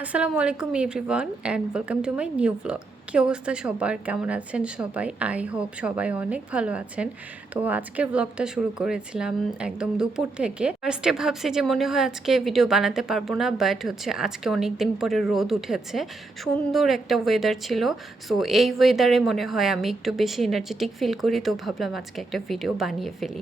আসসালামু আলাইকুম everyone and welcome to my new blog কী অবস্থা সবার? কেমন আছেন সবাই? আই হোপ সবাই অনেক ভালো আছেন। তো আজকের ব্লগটা শুরু করেছিলাম একদম দুপুর থেকে। ফার্স্টে ভাবছি যে মনে হয় আজকে ভিডিও বানাতে পারব না বাট হচ্ছে আজকে অনেক দিন পরে রোদ উঠেছে। সুন্দর একটা ওয়েদার ছিল। সো এই ওয়েদারে মনে হয় আমি একটু বেশি এনার্জেটিক ফিল করি, তো ভাবলাম আজকে একটা ভিডিও বানিয়ে ফেলি।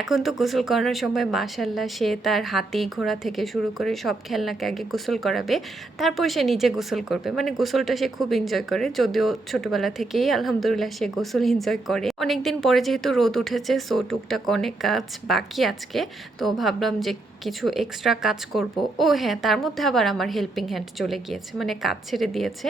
এখন তো গোসল করানোর সময় মাসাল্লাহ সে তার হাতি ঘোড়া থেকে শুরু করে সব খেলনাকে আগে গোসল করাবে, তারপর সে নিজে গোসল করবে। মানে গোসলটা সে খুব এনজয় করে। যদিও ছোটবেলা থেকেই আলহামদুলিল্লাহ সে গোসল এনজয় করে। অনেকদিন পরে যেহেতু রোদ উঠেছে সো টুকটাক অনেক কাজ বাকি আজকে, তো ভাবলাম যে কিছু এক্সট্রা কাজ করব। ও হ্যাঁ তার মধ্যে আবার আমার হেল্পিং হ্যান্ড চলে গিয়েছে মানে কাজ ছেড়ে দিয়েছে।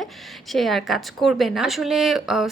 সে আর কাজ করবে না। আসলে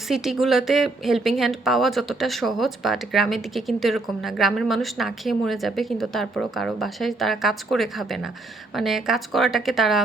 সিটিগুলোতে হেল্পিং হ্যান্ড পাওয়া যতটা সহজ বাট গ্রামের দিকে কিন্তু এরকম না। গ্রামের মানুষ না খেয়ে মরে যাবে, কিন্তু তারপরেও কারও বাসায় তারা কাজ করে খাবে না। মানে কাজ করাটাকে তারা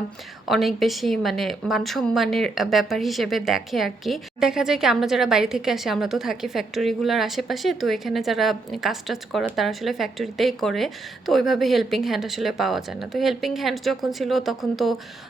অনেক বেশি মানে মানসম্মানের ব্যাপার হিসেবে দেখে আর কি। দেখা যায় কি, আমরা যারা বাইরে থেকে আসি, আমরা তো থাকি ফ্যাক্টরিগুলোর আশেপাশে, তো এখানে যারা কাজ টাজ করা তারা আসলে ফ্যাক্টরিতেই করে। তো ওইভাবে হেল্পিং হ্যান্ড আসলে পাওয়া যায় না। তো হেল্পিং হ্যান্ড যখন ছিল তখন তো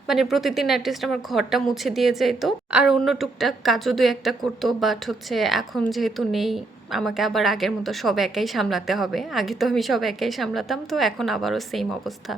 মানে প্রতিদিন অ্যাটলিস্ট আমার ঘরটা মুছে দিয়ে যেত আর অন্য টুকটাক কাজও দু একটা করতো বাট হচ্ছে এখন যেহেতু নেই আমাকে আবার আগের মতো সব একাই সামলাতে হবে। আগে তো আমি সব একাই সামলাতাম, তো এখন আবারও সেম অবস্থা।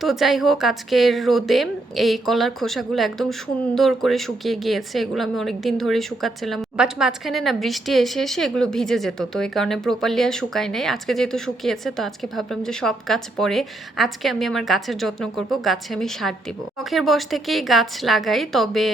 তো যাই হোক, আজকের রোদে এই কলার খোসাগুলো একদম সুন্দর করে শুকিয়ে গিয়েছে, এগুলো আমি অনেক দিন ধরে শুকাচ্ছিলাম। বাট মাঝখানে না বৃষ্টি এসে এসে এগুলো ভিজে যেত, তো এই কারণে প্রপারলি আর শুকায় নাই। আজকে যেহেতু শুকিয়েছে, তো আজকে ভাবলাম যে সব গাছ পরে আজকে আমি আমার গাছের যত্ন করব, গাছে আমি সার দিব। শখের বস থেকেই গাছ লাগাই, তবে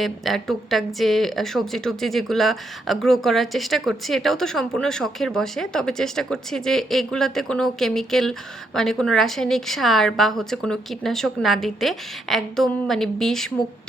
টুকটাক যে সবজি টবজি যেগুলা গ্রো করার চেষ্টা করছি, এটাও তো সম্পূর্ণ শখের বসে, তবে চেষ্টা করছি যে এগুলাতে কোনো কেমিক্যাল মানে কোনো রাসায়নিক সার বা হচ্ছে কোনো কীটনাশক না দিতে, একদম মানে বিষমুক্ত,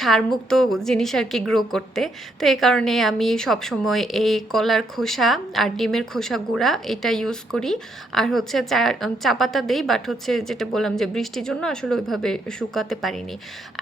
সারমুক্ত জিনিস আর কি গ্রো করতে। তো এই কারণে আমি সব সময় এই কলার খোসা আর ডিমের খোসা গুঁড়া এটা ইউজ করি। আর হচ্ছে চা চা পাতা দেই বাট হচ্ছে যেটা বললাম যে বৃষ্টির জন্য আসলে ওইভাবে শুকাতে পারিনি।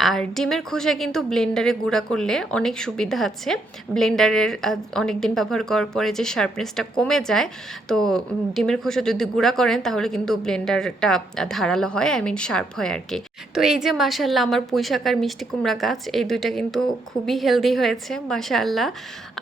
আর ডিমের খোসা কিন্তু ব্লেন্ডারে গুঁড়া করলে অনেক সুবিধা আছে। ব্লেন্ডারের অনেক দিন ব্যবহার করার পরে যে শার্পনেসটা কমে যায়, তো ডিমের খোসা যদি গুঁড়া করেন তাহলে কিন্তু ব্লেন্ডারটা ধারালো হয় আই মিন শার্প হয় আর কি। তো এই যে মাশাল্লাহ আমার পুঁইশাক আর মিষ্টি কুমড়া গাছ, এই দুইটা কিন্তু খুবই হেলদি হয়েছে মাশাল্লাহ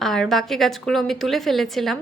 আর বাকি গাছগুলো আমি তুলে ফেলেছিলাম।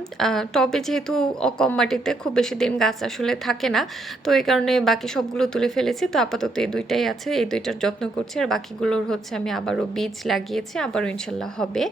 টবে যেহেতু কম মাটিতে খুব বেশি দিন গাছ আসলে থাকে না, তো এই কারণে বাকি সবগুলো তুলে ফেলেছি, তো আপাতত এই দুইটাই আছে, এই দুইটার যত্ন করছি। আর বাকিগুলোর হচ্ছে আমি আবারও বীজ লাগিয়েছি, আবারও ইনশাল্লাহ হবে।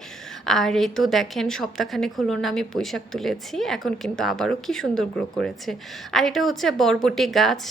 আর এই তো দেখেন সপ্তাহখানেক হলো না আমি পুঁইশাক তুলেছি, এখন কিন্তু আবারও কি সুন্দর গ্রো করেছে আর এটা হচ্ছে বরবটি গাছ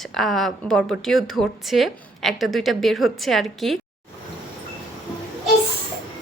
বরবটিও ধরছে, একটা দুইটা বের হচ্ছে আর কি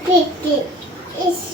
pretty. It's.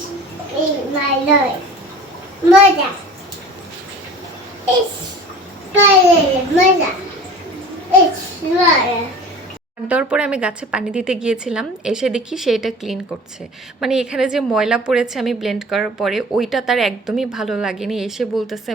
Mother. It's my দেওয়ার পরে আমি গাছে পানি দিতে গিয়েছিলাম এসে দেখি সে এটা ক্লিন করছে। মানে এখানে যে ময়লা পড়েছে আমি ব্লেন্ড করার পরে ওইটা তার একদমই ভালো লাগেনি। এসে বলতেছে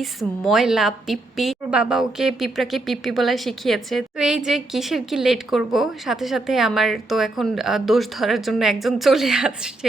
ইস ময়লা পিপ্পি বাবা ওকে পিঁপড়াকে পিপ্পি বলা শিখিয়েছে। তো এই যে কিসের কি লেট করব? সাথে সাথে আমার তো এখন দোষ ধরার জন্য একজন চলে আসছে।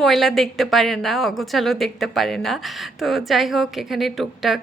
ময়লা দেখতে পারে না অগোছালো দেখতে পারে না। তো যাই হোক এখানে টুকটাক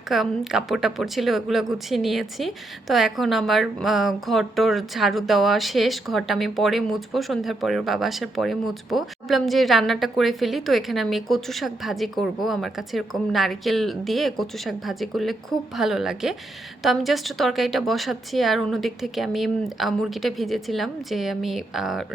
কাপড় টাপড় ছিল ওগুলো গুছিয়ে নিয়েছি। তো এখন আমার আহ, ঘরটোর ঝাড়ু দেওয়া শেষ, ঘরটা আমি পরে মুছবো, সন্ধ্যার পরে বাবা আসার পরে মুছবো। ভাবলাম যে রান্নাটা করে ফেলি, তো এখানে আমি কচু শাক ভাজি করব। আমার কাছে এরকম নারকেল দিয়ে কচু শাক ভাজি করলে খুব ভালো লাগে। তো আমি জাস্ট তরকারিটা বসাচ্ছি আর অন্য দিক থেকে আমি মুরগিটা ভেজেছিলাম যে আমি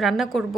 রান্না করব।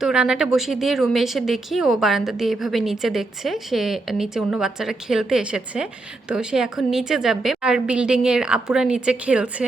তো রান্নাটা বসিয়ে দিয়ে রুমে এসে দেখি, ও বারান্দা দিয়ে এভাবে নিচে দেখছে। সে নিচে অন্য বাচ্চারা খেলতে এসেছে। তো সে এখন নিচে যাবে। আর বিল্ডিং এর আপুরা নিচে খেলছে।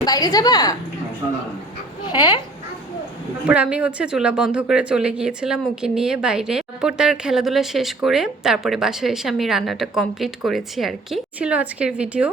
বাইরে যাবা? হ্যাঁ? তারপর আমি হচ্ছে চুলা বন্ধ করে চলে গিয়েছিলাম ওকে নিয়ে বাইরে। তারপর তার খেলাধুলা শেষ করে তারপরে বাসায় এসে আমি রান্নাটা কমপ্লিট করেছি আর কি। ছিল আজকের ভিডিও